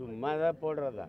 சும்மா தான் போடுறதா?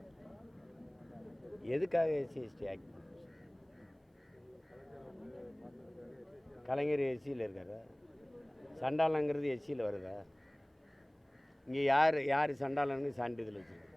எதுக்காக எஸ்சிஎஸ்டி ஆக்ட் கலைஞர் எஸ்சியில் இருக்காரா? சண்டாளங்கிறது எஸ்சியில் வருதா? இங்கே யார் யார் சண்டாளன்னு சான்றிதழ் வச்சுருக்கு?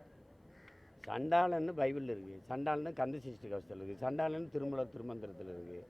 சண்டாளன்னு பைபிளில் இருக்குது சண்டாளன்னு கந்த சிஷ்டி கவசத்தில் இருக்குது சண்டாளன்னு திருமல திருமந்திரத்தில் இருக்குது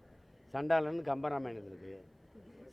சண்டாளன்னு கம்பராமாயணத்தில் இருக்குது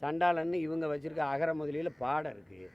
சண்டாளன்னு இவங்க வச்சுருக்க அகர முதலியில் பாடம் இருக்குது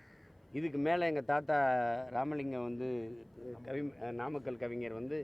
இதுக்கு மேலே எங்கள் தாத்தா ராமலிங்கம் வந்து கவி நாமக்கல் கவிஞர் வந்து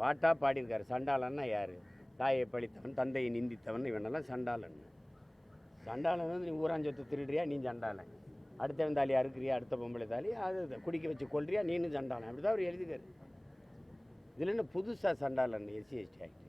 பாட்டாக பாடியிருக்காரு. சண்டாளன்னா யார்? தாயை பழித்தவன் தந்தையை நிந்தித்தவன் இவனெல்லாம் சண்டாளன். சண்டாளன் வந்து நீ ஊராஞ்சொத்து திருடுறியா? நீ சண்டாளன். அடுத்தவன் தாலி அறுக்கிறியா அடுத்த பொம்பளை தாலி. அது குடிக்க வச்சு கொள்றியா நீனும் சண்டாளன். அப்படி தான் அவர் எழுதிக்காரு இதில் என்ன புதுசாக சண்டாளன் எஸ்சி எஸ்டி ஆக்ட்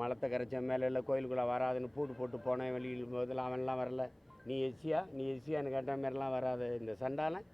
மலத்தை கரைச்ச மேலே இல்லை கோயிலுக்குள்ளே வராதுன்னு பூட்டு போட்டு போனேன் வெளியில் போதில் அவன்லாம் வரல. நீ எஸ்சியா? நீ எஸ்சியான்னு கேட்ட மாதிரிலாம் வராது. இந்த சண்டாளன்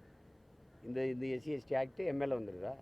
இந்த இந்த எஸ்சி எஸ்டி ஆக்ட் எம்எல்ஏ வந்துருதா?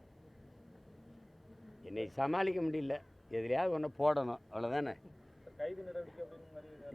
என்னை சமாளிக்க முடியல. எதிலையாவது ஒன்று போடணும். அவ்வளோதானே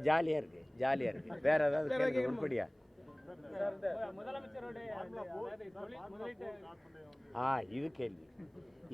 ஜாலியாக இருக்குது ஜாலியாக இருக்குது வேறு ஏதாவது முதலீட்டு ஆ இது கேள்வி.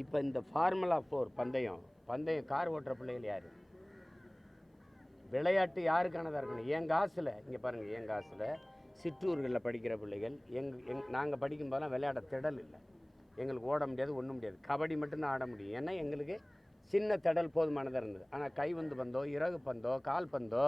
இப்போ இந்த ஃபார்முலா ஃபோர் பந்தயம் பந்தயம் கார் ஓட்டுற பிள்ளைகள் யார்? விளையாட்டு யாருக்கானதாக இருக்கணும்? என் காசில். இங்கே பாருங்கள் என் காசில். சிற்றூர்களில் படிக்கிற பிள்ளைகள் எங் எங் நாங்கள் படிக்கும்போதெல்லாம் விளையாட திடல் இல்லை. எங்களுக்கு ஓட முடியாது ஒன்றும் முடியாது. கபடி மட்டும்தான் ஆட முடியும். ஏன்னா எங்களுக்கு சின்ன திடல் போதுமானதாக இருந்தது. ஆனால் கைவந்து பந்தோ இறகு பந்தோ கால் பந்தோ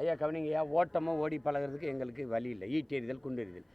ஐயா கவனிங்கய்யா ஓட்டமோ ஓடி பழகுறதுக்கு எங்களுக்கு வழி இல்லை. ஈட்டி எறிதல் குண்டு எறிதல்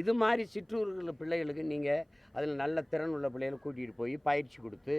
இது மாதிரி சிற்றூர்கள் பிள்ளைகளுக்கு நீங்கள் அதில் நல்ல திறன் உள்ள பிள்ளைகளை கூட்டிகிட்டு போய் பயிற்சி கொடுத்து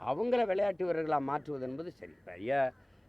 அவங்கள விளையாட்டு வீரர்களாக மாற்றுவது என்பது சரி. ஐயா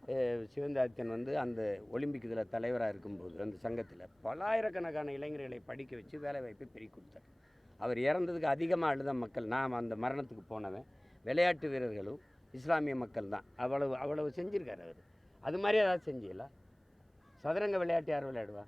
அஹ், வந்து அந்த ஒலிம்பிக் இதில் தலைவராக இருக்கும்போது அந்த சங்கத்தில் பலாயிரக்கணக்கான இளைஞர்களை படிக்க வச்சு வேலை வாய்ப்பை பெருக்கி கொடுத்தார். அவர் இறந்ததுக்கு அதிகமாக அழுத மக்கள் நாம் அந்த மரணத்துக்கு போனவன் விளையாட்டு வீரர்களும் இஸ்லாமிய மக்கள் தான். அவ்வளவு அவ்வளவு செஞ்சுருக்காரு அவர். அது மாதிரி ஏதாவது செஞ்சீங்களா? சதுரங்க விளையாட்டு யார் விளையாடுவா?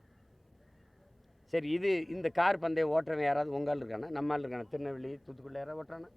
சரி இது இந்த கார் பந்தயம் ஓட்டுறவன் யாராவது உங்கால் இருக்கானா? நம்மால் இருக்கானா? திருநெல்வேலி தூத்துக்குடி யாராவது ஓட்டுறானா?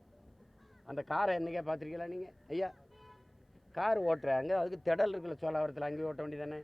அந்த காரை என்னைக்கா பார்த்துருக்கீங்களா நீங்கள் ஐயா கார் ஓட்டுறாங்க. அதுக்கு திடல் இருக்குல்ல சோழாவரத்தில் அங்கேயே ஓட்ட வேண்டியதானே?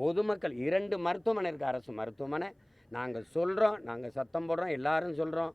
பொதுமக்கள் இரண்டு மருத்துவமனை இருக்குது அரசு மருத்துவமனை. நாங்கள் சொல்கிறோம் நாங்கள் சத்தம் போடுறோம் எல்லாரும் சொல்கிறோம்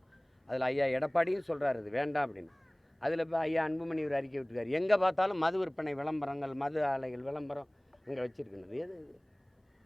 அதில் ஐயா எடப்பாடியும் சொல்கிறாரு இது வேண்டாம் அப்படின்னு. அதில் இப்போ ஐயா அன்புமணி ஒரு அறிக்கை விட்டுருக்காரு. எங்கே பார்த்தாலும் மது விற்பனை விளம்பரங்கள் மது ஆலைகள் விளம்பரம் அங்கே வச்சுருக்கின்றது எது இது?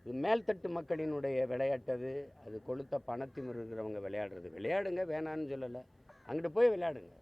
இது மேல்தட்டு மக்களினுடைய விளையாட்டு அது. அது கொளுத்த பணத்திமிர் இருக்கிறவங்க விளையாடுறது. விளையாடுங்க வேணான்னு சொல்லலை. அங்கிட்டு போய் விளையாடுங்க.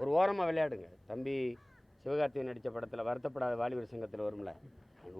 ஒரு ஓரமாக விளையாடுங்க. தம்பி சிவகார்த்திகேயன் நடித்த படத்தில் வருத்தப்படாத வாலிபர் சங்கத்தில் வரும்ல?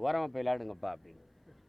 ஓரமாக போய் விளையாடுங்கப்பா அப்படின்னு.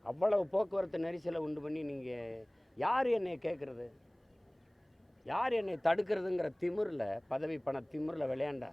அவ்வளவு போக்குவரத்து நெரிசலை உண்டு பண்ணி நீங்கள் யார் என்னை கேட்குறது யார் என்னை தடுக்கிறதுங்கிற திமிரில் பதவி பண திமிரில் விளையாண்டா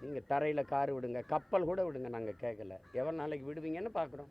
நீங்கள் தரையில் கார் விடுங்க கப்பல் கூட விடுங்க நாங்கள் கேட்கல எவ்வளோ நாளைக்கு விடுவீங்கன்னு பார்க்குறோம்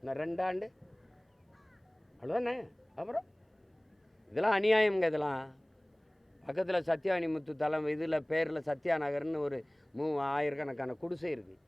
இந்த ரெண்டாண்டு. அவ்வளோதானே அப்புறம்? இதெல்லாம் அநியாயம்ங்க இதெல்லாம். பக்கத்தில் சத்யானி முத்து தலம் இதில் பேரில் சத்யா நகர்னு ஒரு மூ ஆயிரக்கணக்கான குடிசை இருக்குது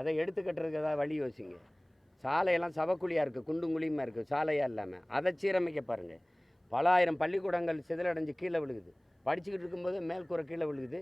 அதை எடுத்து கட்டுறதுக்கு ஏதாவது வழி யோசிங்க. சாலையெல்லாம் சவக்குழியாக இருக்குது குண்டும் குழியுமா இருக்குது சாலையாக இல்லாமல் அதை சீரமைக்க பாருங்கள் பல ஆயிரம் பள்ளிக்கூடங்கள் சிதறடைஞ்சு கீழே விழுகுது. படிச்சுக்கிட்டு இருக்கும்போது மேல்கூரை கீழே விழுகுது.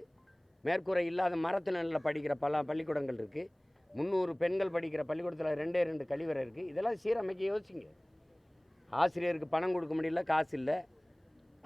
மேற்கூரை இல்லாத மரத்து நிலையில் படிக்கிற பல பள்ளிக்கூடங்கள் இருக்குது முந்நூறு பெண்கள் படிக்கிற பள்ளிக்கூடத்தில் ரெண்டே ரெண்டு கழிவறை இருக்குது இதெல்லாம் சீரமைக்க யோசிங்க. ஆசிரியருக்கு பணம் கொடுக்க முடியல காசு இல்லை.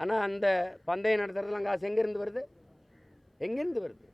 ஆனால் அந்த பந்தயம் நடத்துறதுலாம் காசு எங்கேருந்து வருது? எங்கேருந்து வருது?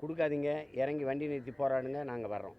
கொடுக்காதீங்க. இறங்கி வண்டி நிறுத்தி போராடுங்க. நாங்கள் வர்றோம்.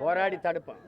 போராடி தடுப்போம்.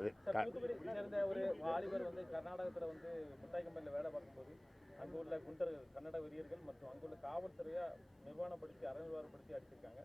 அது சார் க- தூத்துக்குடி சேர்ந்த ஒரு வாலிபர் வந்து கர்நாடகத்தில் வந்து மிட்டாய் கம்பெனியில் வேலை பார்க்கும்போது அங்கே உள்ள குண்டர்கள் கன்னட வெறியர்கள் மற்றும் அங்குள்ள காவல்துறையை நிர்வாணப்படுத்தி அறநிர்வாணப்படுத்தி அடிச்சிருக்காங்க.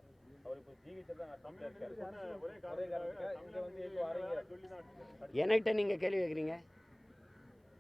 அவர் இப்போ ஜிஹெச்சில் தான் ஒரே காரணத்துக்காக இங்கே வந்து இப்போ அரைங்க. என்கிட்ட நீங்கள் கேள்வி கேட்குறீங்க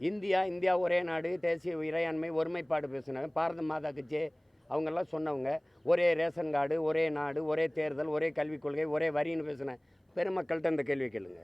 இந்தியா இந்தியா ஒரே நாடு தேசிய இறையாண்மை ஒருமைப்பாடு பேசுனவங்க பாரத மாதா கட்சி அவங்கெல்லாம் சொன்னவங்க ஒரே ரேஷன் கார்டு ஒரே நாடு ஒரே தேர்தல் ஒரே கல்விக் கொள்கை ஒரே வரின்னு பேசின. பெருமக்கள்கிட்ட இந்த கேள்வி கேளுங்க.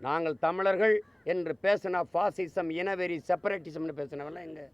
நாங்கள் தமிழர்கள் என்று பேசினா ஃபாசிசம் இனவெறி செப்பரேட்டிசம்னு பேசினவெல்லாம் எங்கே?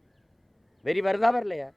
வெறி வருதா வரலையா?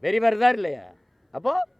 வெறி வருதா இல்லையா? அப்போது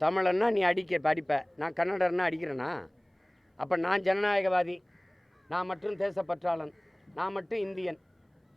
தமிழன்னா நீ அடிக்க அடிப்ப. நான் கன்னடர்னா அடிக்கிறேனா? அப்போ நான் ஜனநாயகவாதி. நான் மட்டும் தேசப்பற்றாளன். நான் மட்டும் இந்தியன்.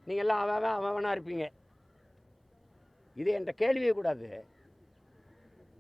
நீங்கள்லாம் அவன் அவன் அவனாக இருப்பீங்க. இது என்ற கேள்வியே கூடாது.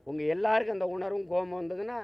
உங்கள் எல்லாருக்கும் அந்த உணர்வும் கோபம் வந்ததுன்னா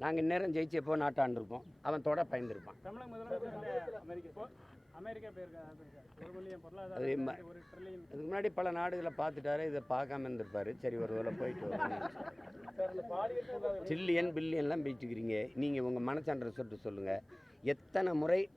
நாங்கள் இந்நேரம் ஜெயிச்சப்போ நாட்டாண்டிருப்போம் அவன் தொட பயந்துருப்பான். தமிழக முதலமைச்சர் வந்து அமெரிக்கா போ- அமெரிக்கா போயிருக்காரு போயிருக்காரு. ஒரு மில்லியன் பொருளாதார அது ம- ஒரு ட்ரில்லியன் அதுக்கு முன்னாடி பல நாடுகளை பார்த்துட்டாரு இதை பார்க்காம இருந்திருப்பாரு. சரி ஒரு வேளை போயிட்டு புகார் ட்ரில்லியன் பில்லியன்லாம் பேச்சுக்கிறீங்க. நீங்கள் உங்கள் மனச்சான்ற சொல்லிட்டு சொல்லுங்கள் எத்தனை முறை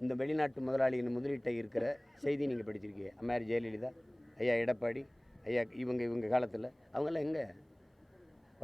இந்த வெளிநாட்டு முதலாளியின் முதலீட்டை இருக்கிற செய்தி நீங்கள் படிச்சிருக்கீங்க? அம்மையார் ஜெயலலிதா ஐயா எடப்பாடி ஐயா இவங்க இவங்க காலத்தில். அவங்கெல்லாம் எங்கே?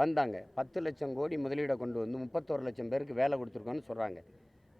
வந்தாங்க. பத்து லட்சம் கோடி முதலீடை கொண்டு வந்து முப்பத்தோரு லட்சம் பேருக்கு வேலை கொடுத்துருக்கோன்னு சொல்கிறாங்க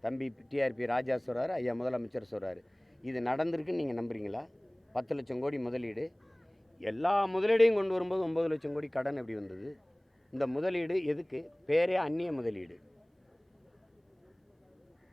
தம்பி டிஆர்பி ராஜா சொல்கிறாரு ஐயா முதலமைச்சர் சொல்கிறாரு இது நடந்திருக்குன்னு நீங்கள் நம்புறீங்களா? பத்து லட்சம் கோடி முதலீடு. எல்லா முதலீடையும் கொண்டு வரும்போது ஒம்பது லட்சம் கோடி கடன் எப்படி வந்தது? இந்த முதலீடு எதுக்கு? பேரே அந்நிய முதலீடு.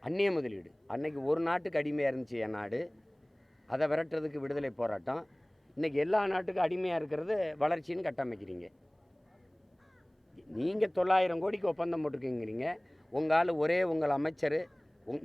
அந்நிய முதலீடு. அன்னைக்கு ஒரு நாட்டுக்கு அடிமையாக இருந்துச்சு என் நாடு. அதை விரட்டுறதுக்கு விடுதலை போராட்டம். இன்றைக்கி எல்லா நாட்டுக்கும் அடிமையாக இருக்கிறது வளர்ச்சின்னு கட்டமைக்கிறீங்க. நீங்கள் தொள்ளாயிரம் கோடிக்கு ஒப்பந்தம் போட்டிருக்கீங்கிறீங்க உங்களால் ஒரே உங்கள் அமைச்சர்.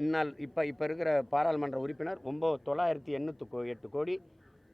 இன்னால் இப்போ இப்போ இருக்கிற பாராளுமன்ற உறுப்பினர் ஒம்பது தொள்ளாயிரத்தி எண்ணூற்று கோ எட்டு கோடி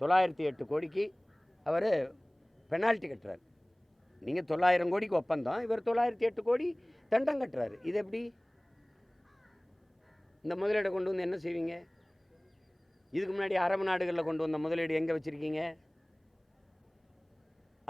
தொள்ளாயிரத்தி எட்டு கோடிக்கு அவர் பெனால்ட்டி கட்டுறாரு. நீங்கள் தொள்ளாயிரம் கோடிக்கு ஒப்பந்தம் இவர் தொள்ளாயிரத்தி எட்டு கோடி தண்டம் கட்டுறாரு. இது எப்படி? இந்த முதலீடை கொண்டு வந்து என்ன செய்வீங்க? இதுக்கு முன்னாடி அரபு நாடுகளில் கொண்டு வந்த முதலீடு எங்கே வச்சுருக்கீங்க?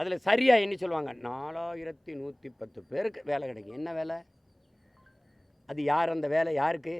அதில் சரியாக என்ன சொல்லுவாங்க? நாலாயிரத்தி நூற்றி பத்து பேருக்கு வேலை கிடைக்கும். என்ன வேலை? அது யார் அந்த வேலை? யாருக்கு?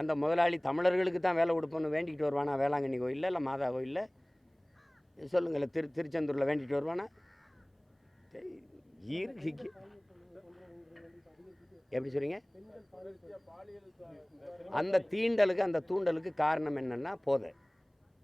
அந்த முதலாளி தமிழர்களுக்கு தான் வேலை கொடுப்போன்னு வேண்டிக்கிட்டு வருவானா? வேளாங்கண்ணி கோயிலில் இல்லை மாதா கோயிலில் சொல்லுங்கள் திரு திருச்செந்தூரில் வேண்டிட்டு வருவானா? சரி, இருக்கு எப்படி சொல்றீங்க? அந்த தீண்டலுக்கு அந்த தூண்டலுக்கு காரணம் என்னென்னா போதை.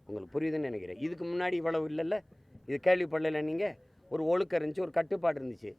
உங்களுக்கு புரியுதுன்னு நினைக்கிறேன். இதுக்கு முன்னாடி இவ்வளவு இல்லைல்ல? இது கேள்விப்படல நீங்கள் ஒரு ஒழுக்கம் இருந்துச்சு ஒரு கட்டுப்பாடு இருந்துச்சு.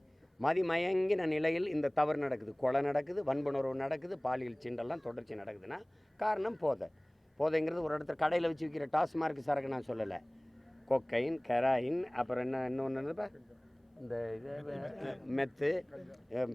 மதிமயங்கின நிலையில் இந்த தவறு நடக்குது. கொலை நடக்குது வன்புணர்வு நடக்குது பாலியல் சீண்டெல்லாம் தொடர்ச்சி நடக்குதுன்னா காரணம் போதை. போதைங்கிறது ஒரு இடத்துல கடையில் வச்சு விற்கிற டாஸ்மார்க் சரக்கு நான் சொல்லலை. கொக்கைன் கெராயின் அப்புறம் என்ன இன்னொன்று இருந்தப்ப இந்த இது மெத்து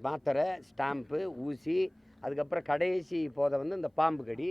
மாத்திரை ஸ்டாம்ப்பு ஊசி அதுக்கப்புறம் கடைசி போதை வந்து இந்த பாம்பு கடி.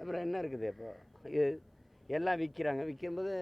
அப்புறம் என்ன இருக்குது இப்போ? இது எல்லாம் விற்கிறாங்க விற்கும்போது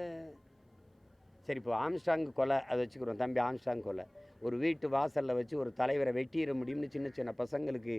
சரி இப்போ ஆம்ஸ்டாங் கொலை அதை வச்சுக்கிறோம். தம்பி ஆம்ஸ்டாங் கொலை. ஒரு வீட்டு வாசலில் வச்சு ஒரு தலைவரை வெட்டிட முடியும்னு சின்ன சின்ன பசங்களுக்கு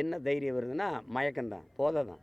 என்ன தைரியம் வருதுன்னா மயக்கம்தான் போதை தான்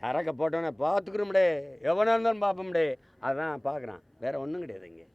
சரக்க போட்டோன்னே பார்த்துக்கிறோம்டே எவனாக இருந்தாலும் பார்ப்போம்டே அதான் பார்க்குறான். வேறு ஒன்றும் கிடையாது இங்கே.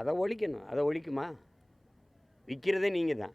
அதை ஒழிக்கணும். அதை ஒழிக்குமா? விற்கிறதே நீங்கள் தான்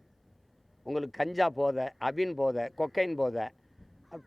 உங்களுக்கு கஞ்சா போதை அபின் போதை கொக்கைன் போதை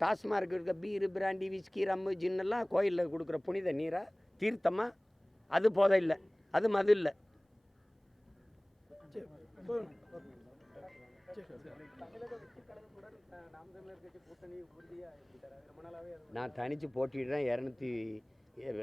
டாஸ்மார்க் இருக்க பீரு பிராண்டி விஸ்கி ரம்மு ஜின்னெல்லாம் கோயிலில் கொடுக்குற புனித நீராக தீர்த்தமாக அது போதை இல்லை. அது மது இல்லை. நான் தனித்து போட்டிடுறேன் இரநூத்தி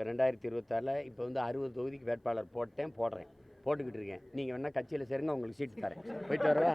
ரெண்டாயிரத்தி இருபத்தாறில் இப்போ வந்து அறுபது தொகுதிக்கு வேட்பாளர் போட்டேன் போடுறேன். போட்டுக்கிட்டு இருக்கேன். நீங்கள் வேணால் கட்சியில் சேருங்க உங்களுக்கு சீட்டு தரேன். போயிட்டு வரவா?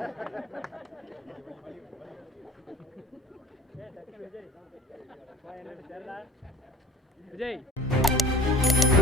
விஜய்.